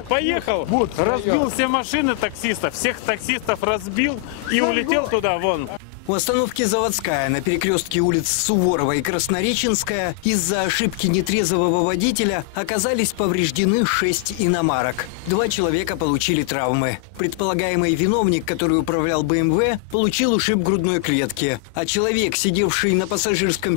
поехал, Вот разбил все машины таксистов, всех таксистов разбил и улетел туда, вон. У остановки «Заводская» на перекрестке улиц Суворова и Краснореченская из-за ошибки нетрезвого водителя оказались повреждены шесть иномарок. Два человека получили травмы. Предполагаемый виновник, который управлял БМВ, получил ушиб грудной клетки, а человек, сидевший на пассажирском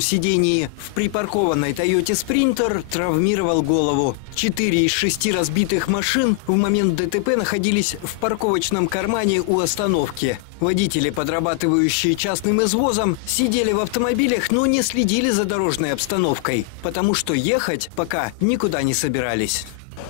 сидении в припаркованной «Тойоте Спринтер», травмировал голову. Четыре из шести разбитых машин в момент ДТП находились в парковочном кармане у остановки. Водители, подрабатывающие частным извозом, сидели в автомобилях, но не следили за дорожной обстановкой, потому что ехать пока никуда не собирались.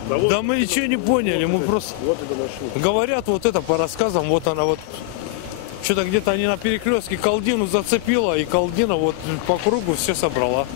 Да мы ничего не поняли, мы просто... Говорят вот это по рассказам, вот она вот... Что-то где-то они на перекрестке Колдину зацепила, и Колдина вот по кругу все собрала.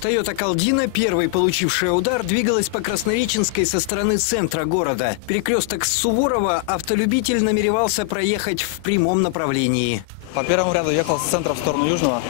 Тойота Калдина, первой получившая удар, двигалась по Краснореченской со стороны центра города. Перекресток с Суворова автолюбитель намеревался проехать в прямом направлении. По первому ряду ехал с центра в сторону Южного,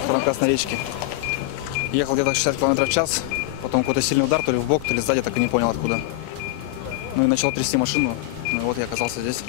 в сторону Красной. Ехал где-то 60 км в час, потом какой-то сильный удар, то ли в бок, то ли сзади, так и не понял откуда. Ну и начал трясти машину, ну и вот я оказался здесь.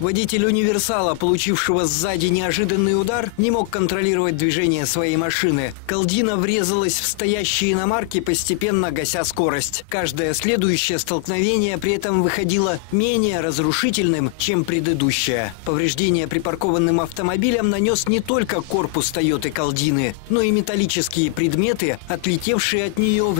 Водитель универсала, получившего сзади неожиданный удар, не мог контролировать движение своей машины. Колдина врезалась в стоящие иномарки, постепенно гася скорость. Каждое следующее столкновение при этом выходило менее разрушительным, чем предыдущее. Повреждение припаркованным автомобилем нанес не только корпус Тойоты Колдины, но и металлические предметы, отлетевшие от нее в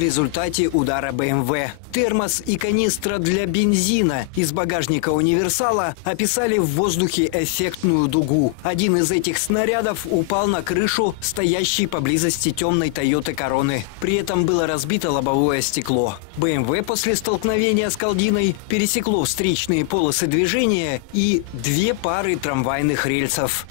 результате удара БМВ. Термос и канистра для бензина из багажника универсала описали в воздухе эффектную дугу. Один из этих снарядов упал на крышу стоящей поблизости темной Тойоты Короны. При этом было разбито лобовое стекло. БМВ после столкновения с Колдиной пересекло встречные полосы движения и две пары трамвайных рельсов.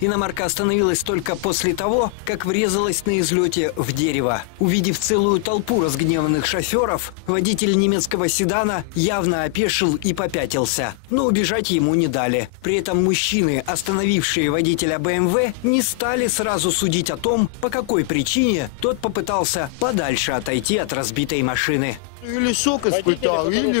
Иномарка остановилась только после того, как врезалась на излете в дерево. Увидев целую толпу разгневанных шоферов, водитель немецкого седана явно опешил и попятился. Но убежать ему не дали. При этом мужчины, остановившие водителя БМВ, не стали сразу судить о том, по какой причине тот попытался подальше отойти от разбитой машины. Или шок испытал, или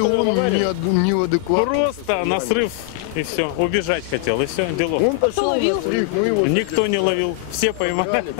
он не, не в адеквате. Просто на срыв и все, убежать хотел, и все, дело. Он пошел на срыв, мы его Никто не ловил, все поймали.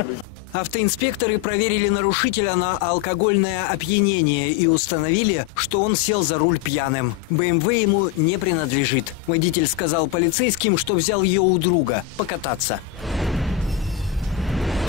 Автоинспекторы проверили нарушителя на алкогольное опьянение и установили, что он сел за руль пьяным. БМВ ему не принадлежит. Водитель сказал полицейским, что взял ее у друга покататься.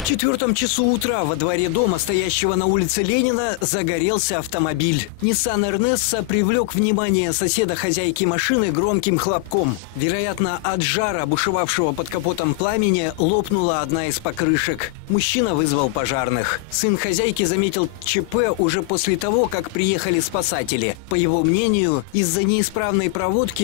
В четвертом часу утра во дворе дома, стоящего на улице Ленина, загорелся автомобиль. Nissan Эрнесса привлек внимание соседа хозяйки машины громким хлопком. Вероятно, от жара, бушевавшего под капотом пламени, лопнула одна из покрышек. Мужчина вызвал пожарных. Сын хозяйки заметил ЧП уже после того, как приехали спасатели. По его мнению, из-за неисправной проводки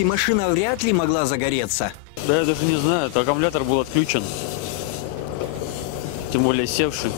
машина вряд ли могла загореться. Да я даже не знаю, аккумулятор был отключен. Тем более севший.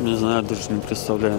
Не знаю, даже не представляю.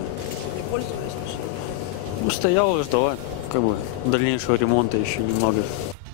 Не пользовались машиной? Стояла, ждала, как бы, дальнейшего ремонта еще немного.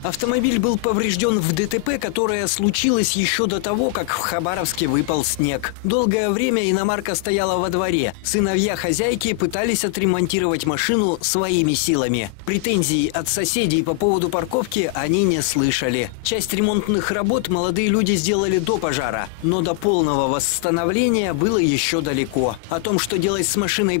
Автомобиль был поврежден в ДТП, которое случилось еще до того, как в Хабаровске выпал снег. Долгое время иномарка стояла во дворе. Сыновья хозяйки пытались отремонтировать машину своими силами. Претензий от соседей по поводу парковки они не слышали. Часть ремонтных работ молодые люди сделали до пожара, но до полного восстановления было еще далеко. О том, что делать с машиной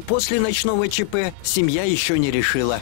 после ночного ЧП, семья еще не решила.